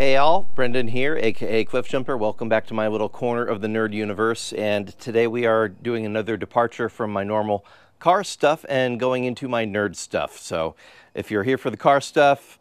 Hey all, Brendan here, aka Cliffjumper. Welcome back to my little corner of the nerd universe. And today we are doing another departure from my normal car stuff and going into my nerd stuff. So if you're here for the car stuff,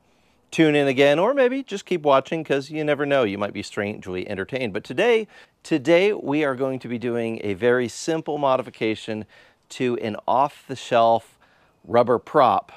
tune in again, or maybe just keep watching because you never know, you might be strangely entertained. But today, today we are going to be doing a very simple modification to an off-the-shelf rubber prop.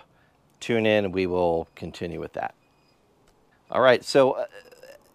Tune in, we will continue with that. All right, so uh,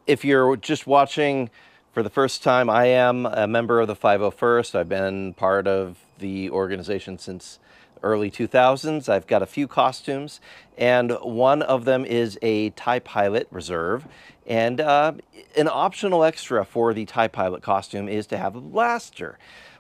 if you're just watching for the first time, I am a member of the 501st. I've been part of the organization since early 2000s. I've got a few costumes, and one of them is a TIE Pilot Reserve. And uh, an optional extra for the TIE Pilot costume is to have a blaster.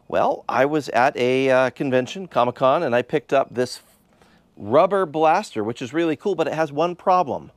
Well, I was at a uh, convention, Comic-Con, and I picked up this rubber blaster, which is really cool, but it has one problem.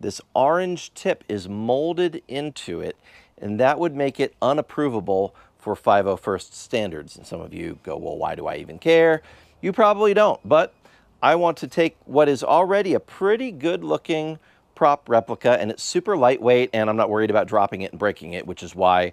This orange tip is molded into it, and that would make it unapprovable for 501st standards. And some of you go, well, why do I even care? You probably don't, but I want to take what is already a pretty good looking prop replica and it's super lightweight and I'm not worried about dropping it and breaking it, which is why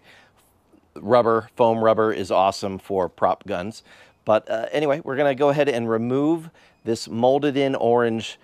rubber, foam rubber is awesome for prop guns. But uh, anyway, we're gonna go ahead and remove this molded in orange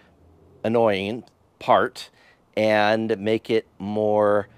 annoying part and make it more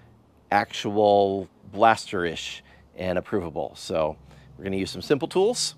actual blaster-ish and approvable. So we're going to use some simple tools.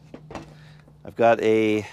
I've got a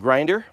grinder.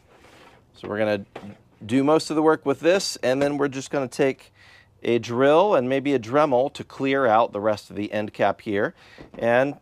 So we're going to do most of the work with this and then we're just going to take a drill and maybe a Dremel to clear out the rest of the end cap here. And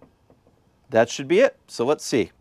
that should be it. So let's see.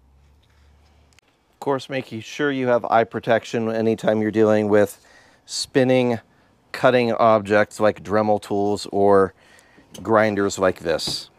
Of course, making sure you have eye protection anytime you're dealing with spinning cutting objects like Dremel tools or grinders like this.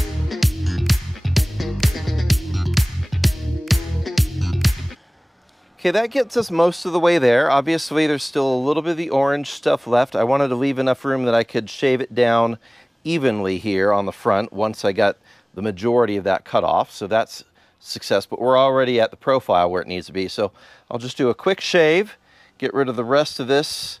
Okay, that gets us most of the way there. Obviously, there's still a little bit of the orange stuff left. I wanted to leave enough room that I could shave it down evenly here on the front once I got the majority of that cut off. So that's success, but we're already at the profile where it needs to be. So I'll just do a quick shave, get rid of the rest of this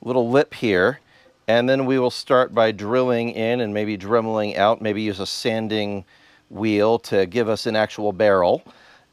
little lip here, and then we will start by drilling in and maybe dremeling out, maybe use a sanding wheel to give us an actual barrel.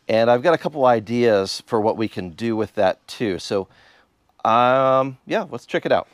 And I've got a couple ideas for what we can do with that too. So um, yeah, let's check it out.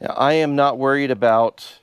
Now, I am not worried about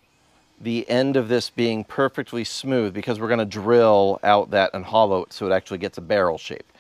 the end of this being perfectly smooth because we're going to drill out that and hollow it so it actually gets a barrel shape.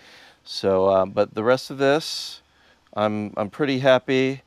So, uh, but the rest of this, I'm, I'm pretty happy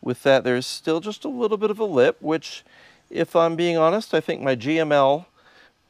with that. There's still just a little bit of a lip, which if I'm being honest, I think my GML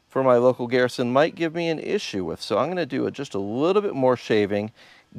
for my local garrison might give me an issue with. So I'm going to do a, just a little bit more shaving,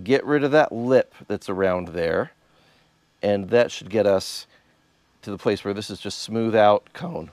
get rid of that lip that's around there, and that should get us to the place where this is just smooth out cone.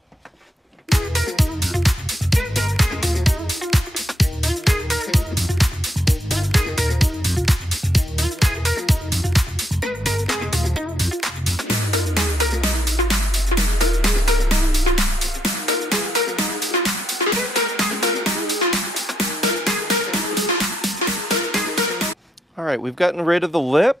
Right, we've gotten rid of the lip,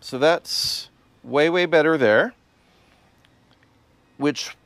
so that's way, way better there, which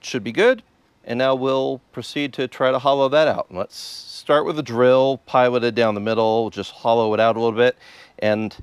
should be good. And now we'll proceed to try to hollow that out. And let's start with a drill, pilot it down the middle, just hollow it out a little bit. And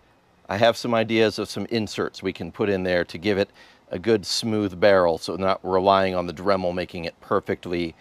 I have some ideas of some inserts we can put in there to give it a good smooth barrel, so not relying on the Dremel making it perfectly,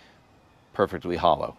perfectly hollow.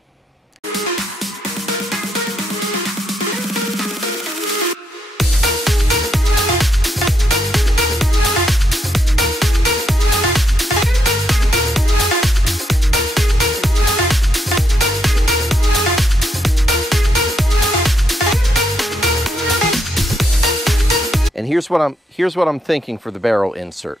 And here's what I'm, here's what I'm thinking for the barrel insert.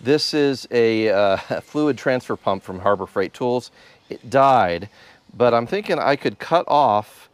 This is a uh, fluid transfer pump from Harbor Freight Tools. It died, but I'm thinking I could cut off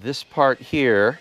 this part here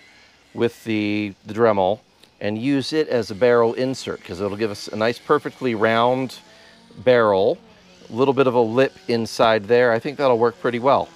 with the, the Dremel and use it as a barrel insert because it'll give us a nice perfectly round barrel, a little bit of a lip inside there. I think that'll work pretty well.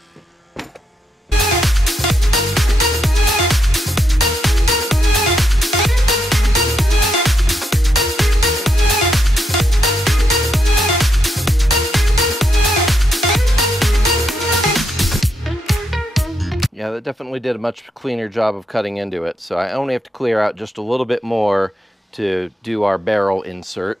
Yeah, that definitely did a much cleaner job of cutting into it. So I only have to clear out just a little bit more to do our barrel insert.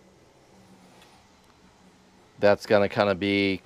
That's gonna kind of be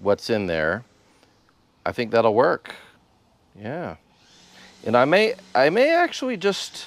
what's in there. I think that'll work. Yeah. And I may, I may actually just,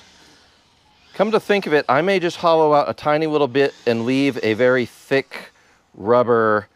come to think of it, I may just hollow out a tiny little bit and leave a very thick rubber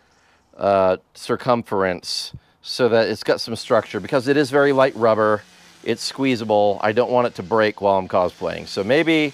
uh, circumference so that it's got some structure because it is very light rubber. It's squeezable. I don't want it to break while I'm cosplaying. So maybe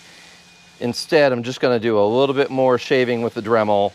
instead I'm just gonna do a little bit more shaving with the Dremel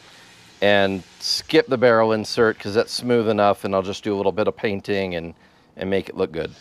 and skip the barrel insert because that's smooth enough and I'll just do a little bit of painting and, and make it look good.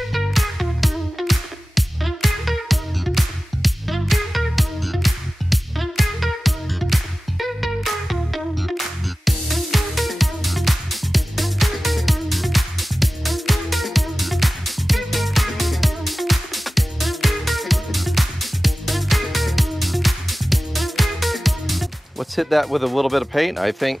Let's hit that with a little bit of paint. I think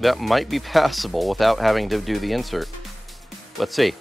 that might be passable without having to do the insert. Let's see.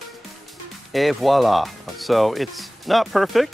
Et voila. So it's not perfect,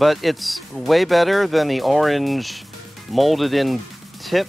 but it's way better than the orange molded in tip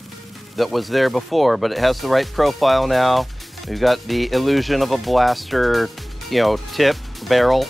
that was there before, but it has the right profile now. We've got the illusion of a blaster, you know, tip, barrel,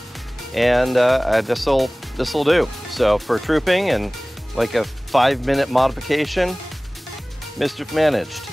and uh, this'll this'll do. So for trooping and like a five minute modification, Mischief managed.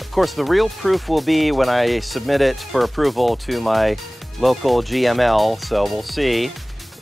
Of course, the real proof will be when I submit it for approval to my local GML, so we'll see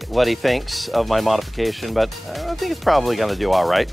what he thinks of my modification, but I think it's probably gonna do all right.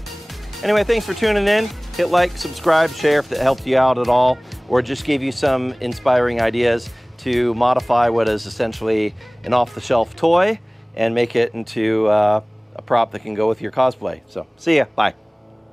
Anyway, thanks for tuning in. Hit like, subscribe, share if that helped you out at all, or just gave you some inspiring ideas to modify what is essentially an off-the-shelf toy and make it into uh, a prop that can go with your cosplay. So, see ya, bye.